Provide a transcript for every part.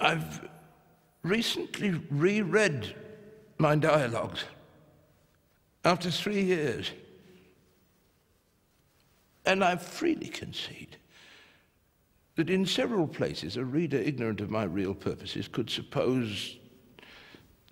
I've recently reread my dialogues after three years. And I freely concede that in several places a reader ignorant of my real purposes could suppose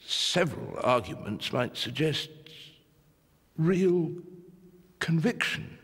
several arguments might suggest real conviction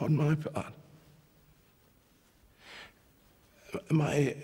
on my part. My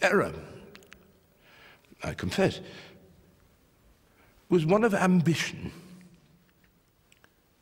error, I confess, was one of ambition,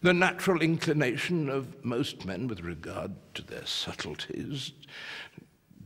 the natural inclination of most men with regard to their subtleties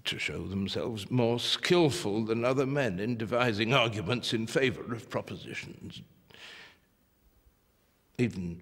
to show themselves more skillful than other men in devising arguments in favor of propositions. Even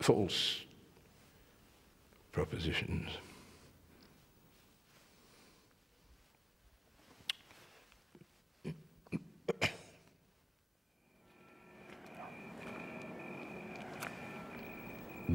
false propositions.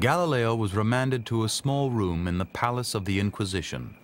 Galileo was remanded to a small room in the Palace of the Inquisition.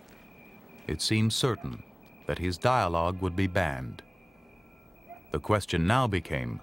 It seemed certain that his dialogue would be banned. The question now became,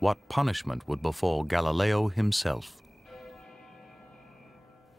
what punishment would befall Galileo himself?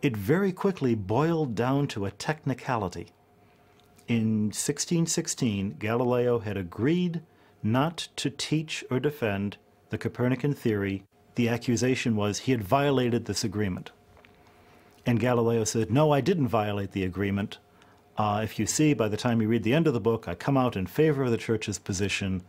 It very quickly boiled down to a technicality. In 1616, Galileo had agreed not to teach or defend the Copernican theory the accusation was he had violated this agreement. And Galileo said, No, I didn't violate the agreement. Uh, if you see, by the time you read the end of the book, I come out in favor of the church's position,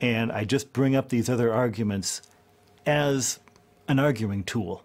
and I just bring up these other arguments as an arguing tool.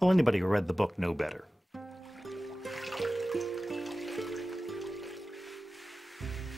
Well, anybody who read the book know better.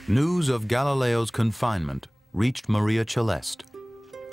News of Galileo's confinement reached Maria Celeste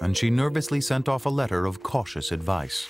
and she nervously sent off a letter of cautious advice,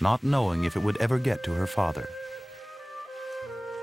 not knowing if it would ever get to her father.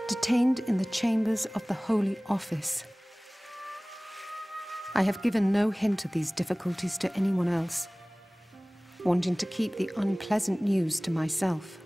Detained in the chambers of the Holy Office. I have given no hint of these difficulties to anyone else, wanting to keep the unpleasant news to myself.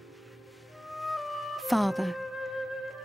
Father,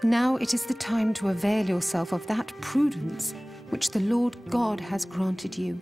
now it is the time to avail yourself of that prudence which the Lord God has granted you.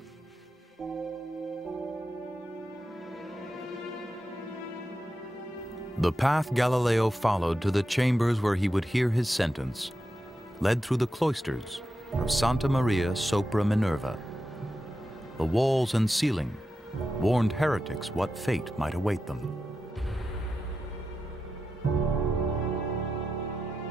The path Galileo followed to the chambers where he would hear his sentence led through the cloisters of Santa Maria sopra Minerva. The walls and ceiling warned heretics what fate might await them.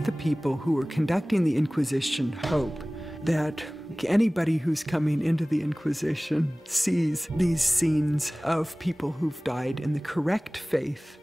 The people who were conducting the Inquisition hope that anybody who's coming into the Inquisition sees these scenes of people who've died in the correct faith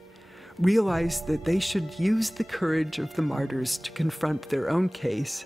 realized that they should use the courage of the martyrs to confront their own case,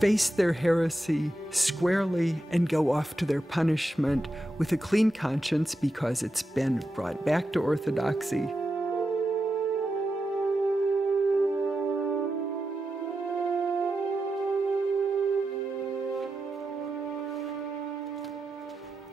face their heresy squarely, and go off to their punishment with a clean conscience because it's been brought back to orthodoxy.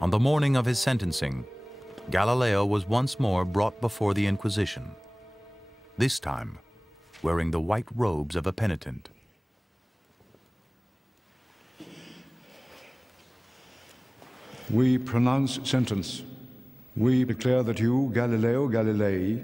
On the morning of his sentencing, Galileo was once more brought before the Inquisition, this time wearing the white robes of a penitent. We pronounce sentence. We declare that you, Galileo Galilei,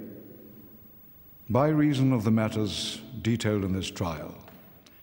by reason of the matters detailed in this trial,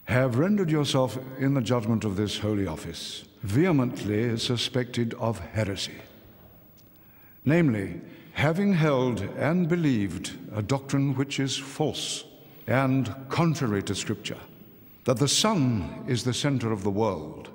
have rendered yourself in the judgment of this holy office vehemently suspected of heresy namely, having held and believed a doctrine which is false and contrary to Scripture, that the sun is the center of the world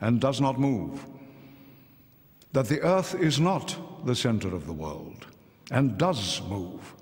and does not move, that the earth is not the center of the world and does move,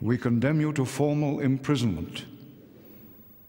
we condemn you to formal imprisonment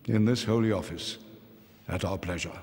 in this holy office at our pleasure.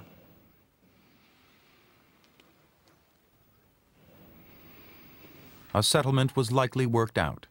A settlement was likely worked out.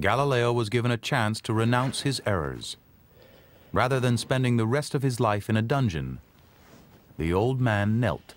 Galileo was given a chance to renounce his errors. Rather than spending the rest of his life in a dungeon, the old man knelt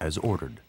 as ordered.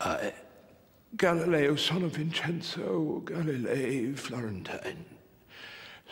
I, Galileo, son of Vincenzo Galilei Florentine,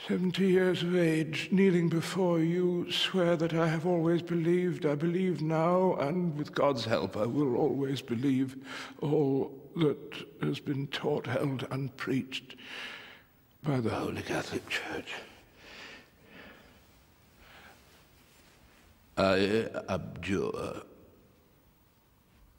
Seventy years of age, kneeling before you, swear that I have always believed, I believe now, and with God's help I will always believe all that has been taught, held, and preached by the Holy Catholic Church. I abjure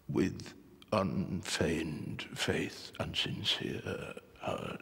with unfeigned faith and sincere heart.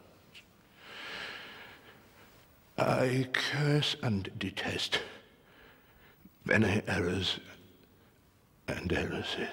I curse and detest many errors and heresies.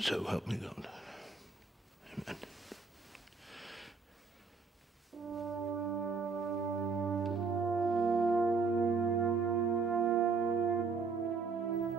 So help me God. Amen.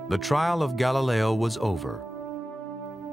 The trial of Galileo was over.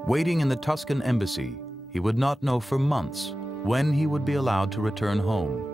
Waiting in the Tuscan embassy, he would not know for months when he would be allowed to return home.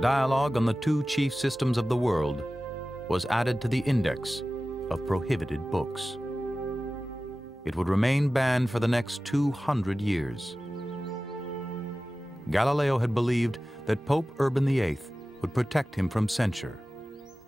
Dialogue on the two chief systems of the world was added to the index of prohibited books. It would remain banned for the next 200 years. Galileo had believed that Pope Urban VIII would protect him from censure,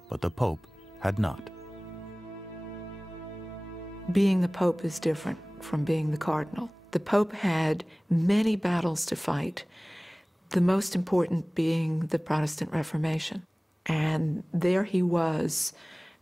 but the Pope had not being the Pope is different from being the Cardinal. The Pope had many battles to fight, the most important being the Protestant Reformation. And there he was,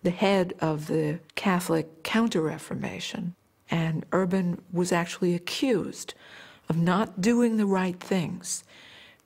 the head of the Catholic Counter Reformation. And Urban was actually accused of not doing the right things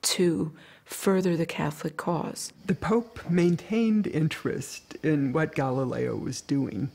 to further the Catholic cause. The Pope maintained interest in what Galileo was doing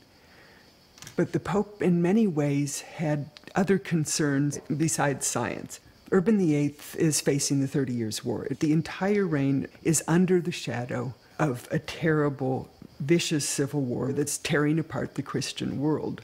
but the Pope, in many ways, had other concerns besides science. Urban VIII is facing the Thirty Years' War. The entire reign is under the shadow of a terrible, vicious civil war that's tearing apart the Christian world.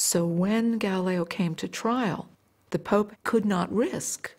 So when Galileo came to trial, the Pope could not risk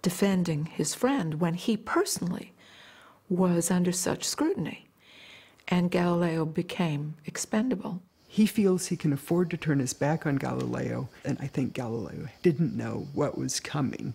defending his friend when he personally was under such scrutiny. And Galileo became expendable. He feels he can afford to turn his back on Galileo, and I think Galileo didn't know what was coming.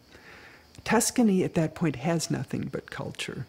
Tuscany at that point has nothing but culture.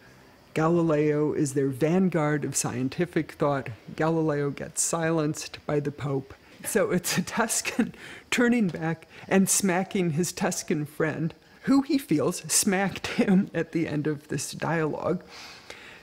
Galileo is their vanguard of scientific thought. Galileo gets silenced by the Pope. So it's a Tuscan turning back and smacking his Tuscan friend, who he feels smacked him at the end of this dialogue,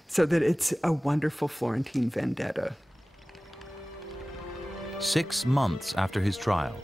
so that it's a wonderful Florentine vendetta. Six months after his trial,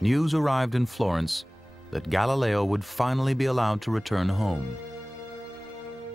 news arrived in Florence that Galileo would finally be allowed to return home.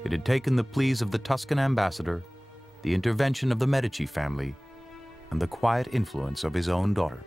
It had taken the pleas of the Tuscan ambassador, the intervention of the Medici family, and the quiet influence of his own daughter.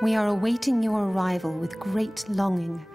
We are awaiting your arrival with great longing,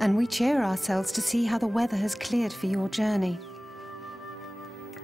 and we cheer ourselves to see how the weather has cleared for your journey.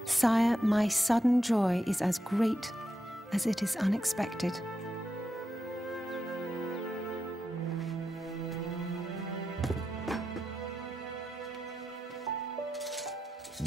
Sire, my sudden joy is as great as it is unexpected.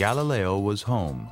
Galileo was home,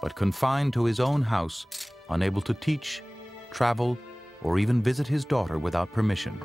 but confined to his own house, unable to teach, travel, or even visit his daughter without permission.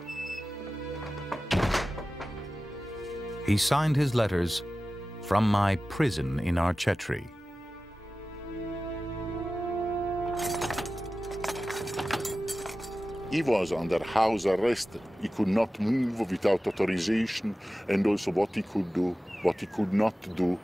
He signed his letters, From my prison in Arcetri. he was under house arrest. He could not move without authorization, and also what he could do, what he could not do,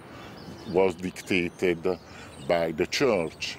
was dictated by the church.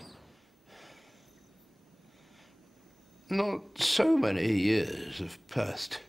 Not so many years have passed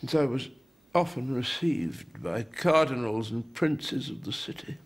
since I was often received by cardinals and princes of the city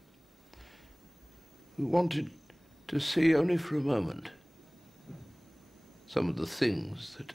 who wanted to see only for a moment some of the things that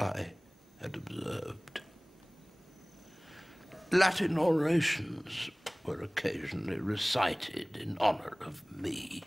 I had observed. Latin orations were occasionally recited in honor of me,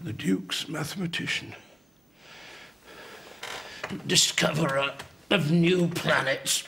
the Duke's mathematician, discoverer of new planets,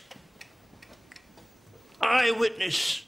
eyewitness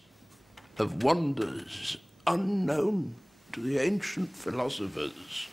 of wonders unknown to the ancient philosophers.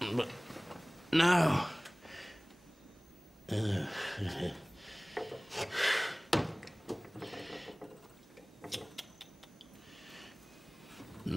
But now...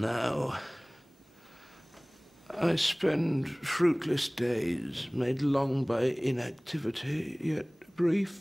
now... I spend fruitless days made long by inactivity, yet brief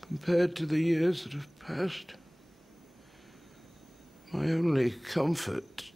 compared to the years that have passed. My only comfort,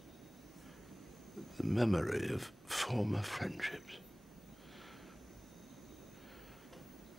the memory of former friendships,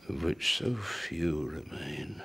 of which so few remain.